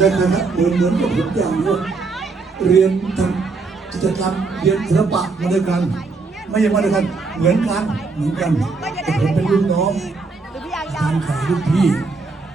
ได้ครัเหมือนเหมือนกับผมอย่างนี้เรียนทำกิจกรรมเรียนศิลปะมาด้วยกัน ไม่ใช่มาด้วยกัน เหมือนกันเหมือนกันแต่ผมเป็นรุ่นน้องทางขายรุ่นพี่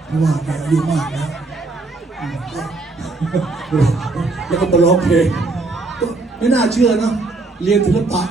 เพราะว่าแกอายุมากแล้วแล้วก็มาร้องเพลงไม่น่าเชื่อนะเรียนศิลปะ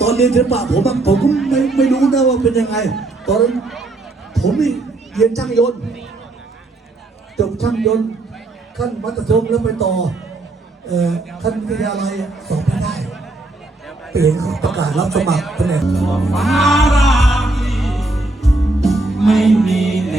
ตอนเรียนศิลปะผมผมก็ไม่ไม่รู้นะว่าเป็นยังไง ตอนนผมนี่เรียนช่างยนต์ จบช่างยนต์ขั้นมัธยมแล้วไปต่อขั้นวิทยาลัยสอบไม่ได้เปลี่ยนประกาศรับสมัครตำแหน่ฟ้ารามีไม่มีแน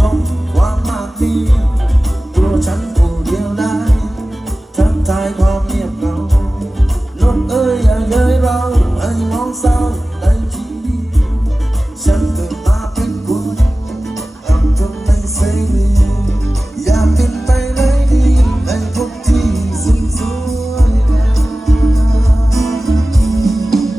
ขอความมากมี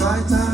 right time.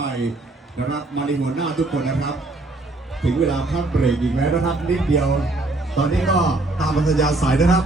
ไข่นะครับมาในหัวหน้าทุกคนนะครับ ถึงเวลาพักเบรกอีกแล้วนะครับ นิดเดียว ตอนนี้ก็ตามบรรยาสายนะครับ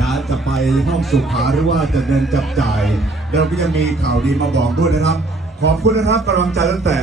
นะจะไปห้องสุขาหรือว่าจะเดินจับจ่ายเราก็ยังมีข่าวดีมาบอกด้วยนะครับ ขอบคุณนะครับกำลังใจตั้งแต่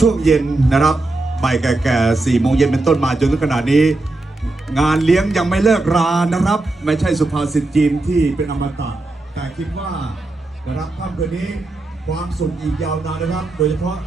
ช่วงเย็นนะครับบ่ายแก่ๆสี่โมงเย็นเป็นต้นมาจนถึงขนาดนี้ งานเลี้ยงยังไม่เลิกรานะครับ ไม่ใช่สุภาษิตจีนที่เป็นอมตะแต่คิดว่านะครับค่ำคืนนี้ ความสุขอีกยาวนานนะครับ โดยเฉพาะ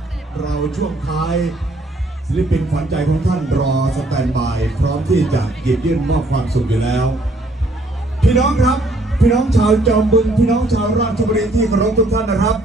เราช่วงท้ายศิลปินขวัญใจของท่านรอสแตนบาย พร้อมที่จะหยิบยื่นมอบความสุขอยู่แล้ว พี่น้องครับ พี่น้องชาวจอมบึงพี่น้องชาวราชบุรีที่เคารพทุกท่านนะครับ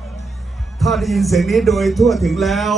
ถ้าได้ยินเสียงนี้โดยทั่วถึงแล้ว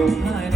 ยวให้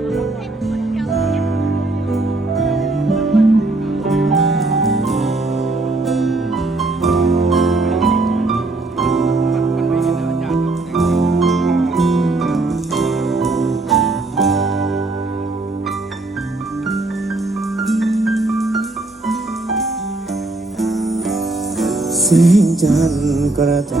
น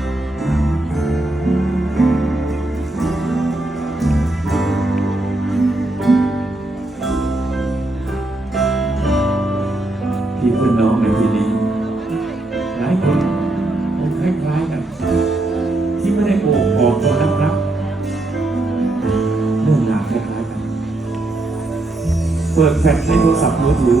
เปิดแฟลชในโทรศัพท์มือถือ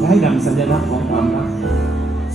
คล้ดังสัญลักษณ์ของความรัก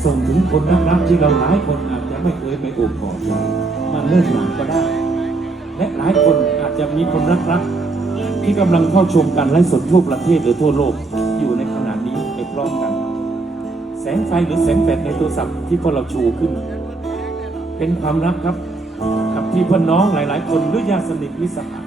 ส่งถึงคนรักรักที่เราหลายคนอาจจะไม่เคยไปโอบกอดมันเลิกหลังก็ได้ และหลายคนอาจจะมีคนรักรักที่กำลังเข้าชมการไลฟ์สดทั่วประเทศหรือทั่วโลกอยู่ในขณะนี้ไปพร้อมกัน แสงไฟหรือแสงแฟลชในโทรศัพท์ที่พวกเราชูขึ้น เป็นความรักครับกับพี่พี่น้องหลาย ๆ คนหรือญาติสนิทมิตรสหาย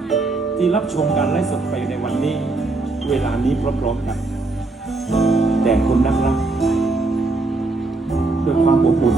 ที่รับชมการไลฟ์สดไปในวันนี้ เวลานี้พร้อมๆกัน แต่คนนักรักด้วยความอบอุ่น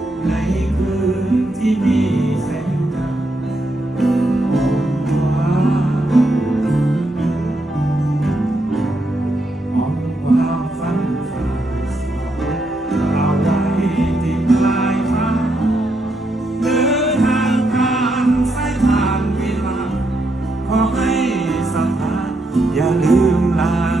ลืมลาง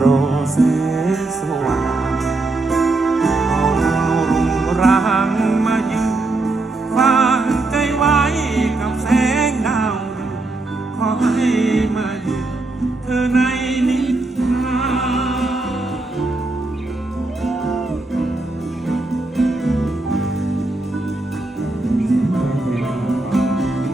รอเสง